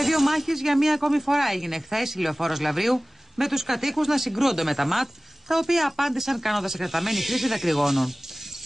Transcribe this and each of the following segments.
Πεδίο μάχης για μία ακόμη φορά έγινε χθες η λεωφόρο Λαβρίου με τους κατοίκους να συγκρούνται με τα ΜΑΤ, τα οποία απάντησαν κάνοντας εκτεταμένη χρήση δακρυγόνων.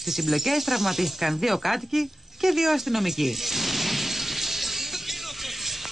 Στις συμπλοκές τραυματίστηκαν δύο κάτοικοι και δύο αστυνομικοί.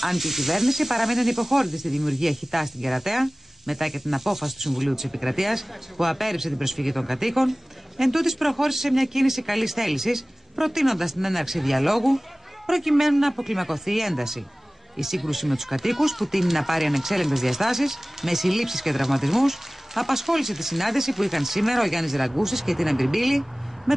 Αν και η κυβέρνηση παραμένει ανυποχώρητη στη δημιουργία χιτά στην Κερατέα, μετά και την απόφαση του Συμβουλίου της Επικρατείας που απέρριψε την προσφυγή των κατοίκων, εν προχώρησε σε μια κίνηση καλής θέλησης, προτείνοντας την έναρξη διαλόγου, προκειμένου να αποκλιμακωθεί η ένταση. Η σύγκρουση με τους κατοίκους, που τίνει να πάρει ανεξέλεγκτες διαστάσεις, με συλλήψεις και τραυματισμούς, απασχόλησε τη συνάντηση που είχαν σήμερα ο Γιάννης Ραγκούσης και η Τίνα Μπυρμπίλη με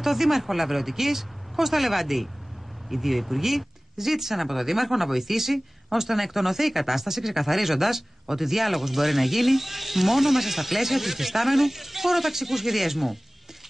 τον Δήμαρχο Λαβρεωτικής Κώστα Λεβαντή. Οι δύο υπουργοί ζήτησαν από τον Δήμαρχο να βοηθήσει ώστε να εκτονωθεί η κατάσταση, ξεκαθαρίζοντας ότι διάλογος μπορεί να γίνει μόνο μέσα στα πλαίσια του υφιστάμενου χωροταξικού σχεδιασμού.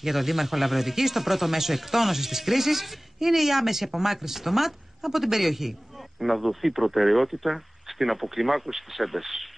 Για τον Δήμαρχο Λαβρεωτικής, το πρώτο μέσο εκτόνωσης της κρίσης είναι η άμεση απομάκρυνση των ΜΑΤ από την περιοχή. Να δοθεί προτεραιότητα στην αποκλιμάκωση της έντασης.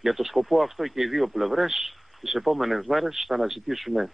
Για το σκοπό αυτό και οι δύο πλευρές, τις επόμενες μέρες θα αναζητήσουμε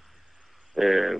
ε,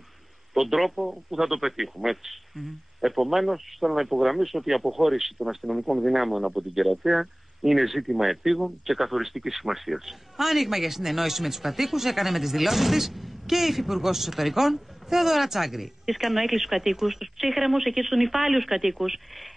τον τρόπο που θα το πετύχουμε έτσι. Mm-hmm. Επομένως θέλω να υπογραμμίσω ότι η αποχώρηση των αστυνομικών δυνάμεων από την Κερατέα είναι ζήτημα επίγον και καθοριστική σημασίας. Άνοιγμα για συνεννόηση με τους κατοίκους έκανε με τις δηλώσεις της και η Υφυπουργός Εσωτερικών Θεοδόρα τσάγκρη. Τις κάνω έκκληση κατοίκους, τους ψύχρεμους εκεί, στους νυφάλιους κατοίκους,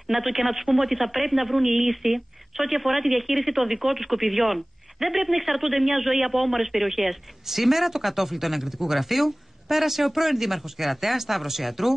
να το, και να τους πούμε ότι θα πρέπει να βρουν λύση σε ό,τι αφορά τη διαχείριση των δικών τους σκουπιδιών. Δεν πρέπει να εξαρτούνται μια ζωή από όμορες περιοχές. Σήμερα το κατόφλι των ανακριτικού γραφείου πέρασε ο πρώην Δήμαρχος Κερατέας Σταύρος Ιατρού,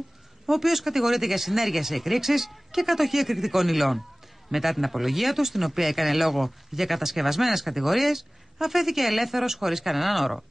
ο οποίος κατηγορείται για συνέργεια σε εκρήξεις και κατοχή εκρηκτικών υλών. Μετά την απολογία του, στην οποία έκανε λόγο για κατασκευασμένες κατηγορίες, αφέθηκε ελεύθερος χωρίς κανέναν όρο.